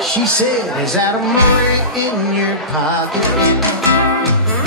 She said, is that a moray in your pocket?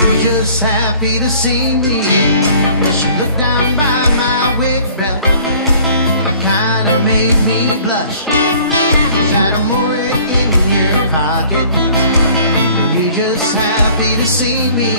You're just happy to see me. She looked down by my weight belt. Kinda made me blush. Is that a moray in your pocket? You're just happy to see me.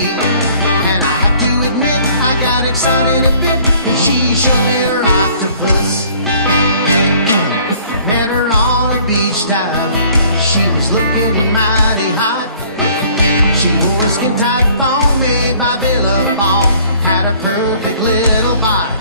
And I have to admit, I got excited a bit when she showed me her octopus. Met her on a beach dive. She was looking mighty hot. She wore a skin tight thong made by Billabong. Had a perfect little body.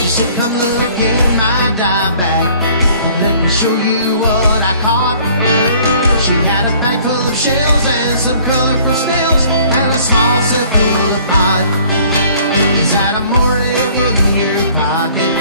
She said, Come look in my dive bag. Let me show you what I caught. She had a bag full of shells and some colorful snails and a small set full of pot. Is that a moray in your pocket?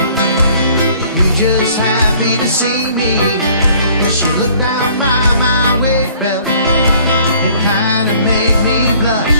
You just happy to see me. She looked down by my weight belt, it kinda made me blush.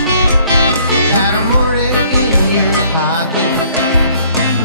That a moray in your pocket.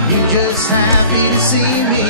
You just happy to see me.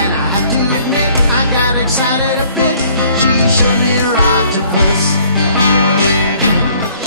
And I have to admit, I got excited a bit. She showed me her octopus.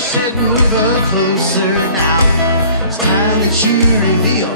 Said, move her closer now. It's time that you reveal.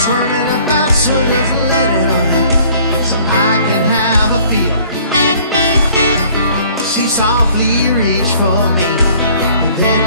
Swerving about, so just let it on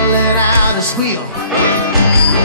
let out a squeal.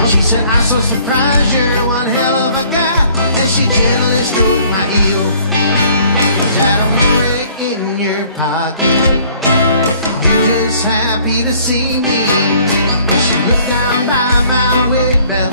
She said, I'm so surprised you're one hell of a guy. And she gently stroked my heel. Is that a ring in your pocket? You're just happy to see me. But she looked down by my weight belt.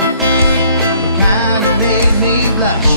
Kinda made me blush.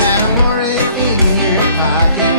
That a ring in your pocket?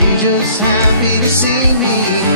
You're just happy to see me.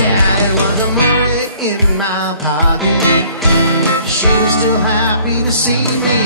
Yeah, it was a moray in my pocket. She was still happy to see me.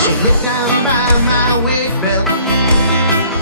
She looked down by my weight belt.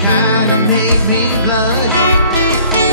Kinda made me blush.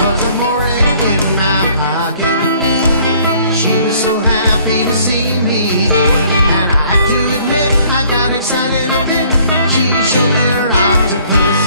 Was a moray in my pocket. She was so happy to see me. And I have to admit, I got excited a bit. She showed me her octopus.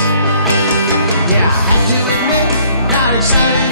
Yeah, I have to admit, got excited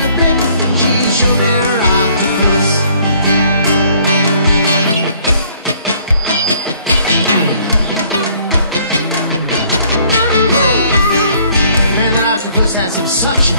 that octopus some suction.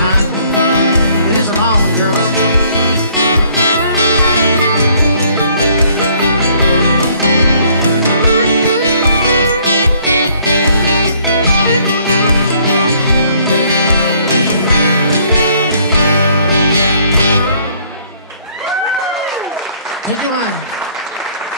Huh? It is a long one, girls.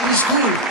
Thank you,